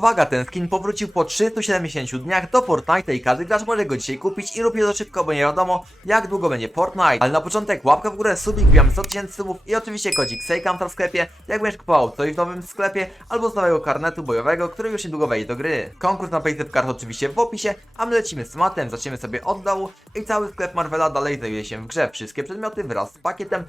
uwaga, ten skin powrócił po 370 dniach do Fortnite'a i każdy gracz może go dzisiaj kupić i róbcie to szybko, bo nie wiadomo jak długo będzie Fortnite. Ale na początek łapka w górę, subik, wbijamy 100 tysięcy subów i oczywiście kodzik Sejkamta w sklepie, jak będziesz kupował coś w nowym sklepie albo z nowego karnetu bojowego, który już niedługo wejdzie do gry. Konkurs na Paysafe Card oczywiście w opisie, a my lecimy z tematem, zaczniemy sobie od dołu i cały sklep Marvela dalej znajduje się w grze. Wszystkie przedmioty wraz z pakietem,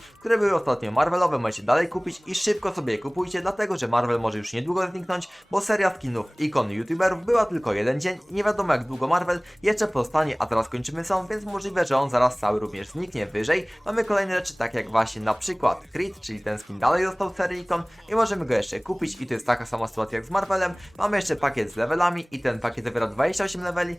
które były ostatnio Marvelowe możecie dalej kupić i szybko sobie je kupujcie, dlatego że Marvel może już niedługo zniknąć, bo seria skinów ikon youtuberów była tylko jeden dzień i nie wiadomo jak długo Marvel jeszcze pozostanie, a teraz kończymy są, więc możliwe, że on zaraz cały również zniknie wyżej. Mamy kolejne rzeczy, tak jak właśnie na przykład Creed, czyli ten skin dalej został w serii ikon i możemy go jeszcze kupić i to jest taka sama sytuacja jak z Marvelem. Mamy jeszcze pakiet z levelami i ten pakiet zawiera 28 leveli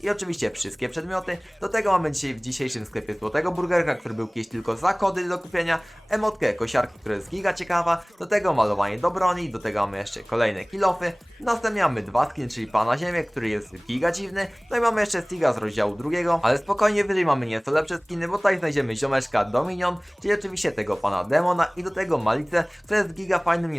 i oczywiście wszystkie przedmioty. Do tego mamy dzisiaj w dzisiejszym sklepie złotego burgerka, który był kiedyś tylko za kody do kupienia, emotkę kosiarki, która jest giga ciekawa, do tego malowanie do broni, do tego mamy jeszcze kolejne kilofy, następnie mamy dwa skiny, czyli Pana Ziemię, który jest giga dziwny, no i mamy jeszcze Stiga z rozdziału drugiego, ale spokojnie wyżej mamy nieco lepsze skiny, bo tutaj znajdziemy ziomeczka Dominion, czyli oczywiście tego Pana Demona i do tego Malicę, która jest giga fajnym i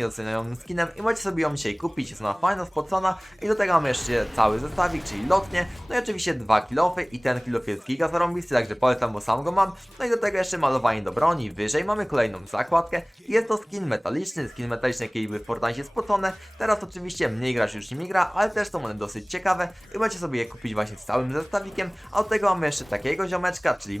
docenionym skinem i możecie sobie ją dzisiaj kupić, jest ona fajna, spocona i do tego mamy jeszcze cały zestawik, czyli lotnie, no i oczywiście dwa kilofy i ten kilof jest giga zarąbisty, także polecam, bo sam go mam, no i do tego jeszcze malowanie do broni, wyżej mamy kolejną zakładkę, jest to skin metaliczny, skin metaliczny, jakie były w Fortnite spocone, teraz oczywiście mniej gracz już gra, ale też są one dosyć ciekawe i możecie sobie je kupić właśnie z całym zestawikiem, a do tego mamy jeszcze takiego ziomeczka, czyli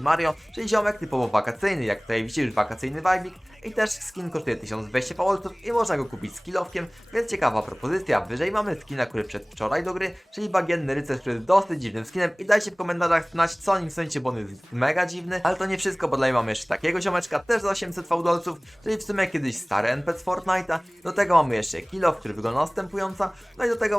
Mario, czyli ziomek typowo wakacyjny, jak tutaj widzicie już wakacyjny vibik i też skin kosztuje 1200 fałolców i można go kupić z kilowkiem, więc ciekawa propozycja. Wyżej mamy skina, który przedwczoraj do gry, czyli bagienny rycerz, który jest dosyć dziwnym skinem. I dajcie w komentarzach znać co o nim sądzicie, bo on jest mega dziwny, ale to nie wszystko, bo dalej mamy jeszcze takiego ziomeczka, też za 800 fałdolców, czyli w sumie kiedyś stary NPC z Fortnite'a, do tego mamy jeszcze kilof, który wygląda następująco, no i do tego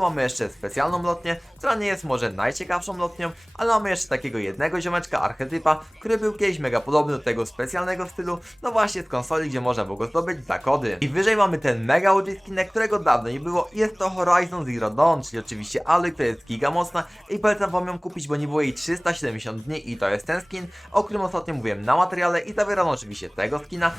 mamy jeszcze specjalną lotnię, która nie jest może najciekawszą lotnią, ale mamy jeszcze takiego jednego ziomeczka, archetypa, który był kiedyś mega podobny do tego specjalnego stylu, no właśnie z konsoli, gdzie można było zdobyć za kody. I wyżej mamy ten mega OG skinek, którego dawno nie było. Jest to Horizon Zero Dawn, czyli oczywiście Aloy, która jest giga mocna. I polecam wam ją kupić, bo nie było jej 370 dni i to jest ten skin, o którym ostatnio mówiłem na materiale. I zawiera on oczywiście tego skina,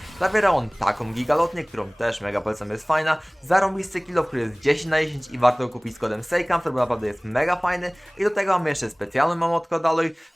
zawiera on taką gigalotnię, którą też mega polecam, jest fajna, zarąbisty kilo, który jest 10 na 10 i warto go kupić z kodem SEJKAM, który naprawdę jest mega fajny. I do tego mamy jeszcze specjalną mamotkę od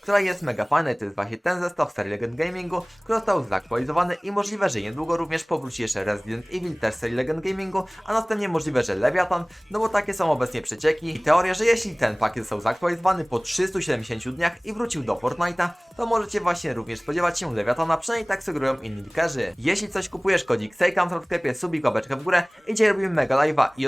która jest mega fajna. I to jest właśnie ten zestaw serii Legend Gamingu, który został zaktualizowany i możliwe, że niedługo również powróci jeszcze Resident Evil też serii Legend Gamingu, a następnie możliwe, że Leviathan, no bo takie są obecnie przecieki i teoria, że jeśli ten pakiet został zaktualizowany po 370 dniach i wrócił do Fortnite'a, to możecie właśnie również spodziewać się Leviathana, przynajmniej tak sugerują inni likerzy. Jeśli coś kupujesz, kodzik SEJKAM w sklepie, subik, łapeczkę w górę i dzisiaj robimy mega live'a i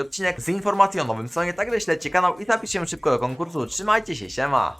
odcinek z informacją o nowym sezonie, także śledźcie kanał i zapiszcie się szybko do konkursu. Trzymajcie się, siema!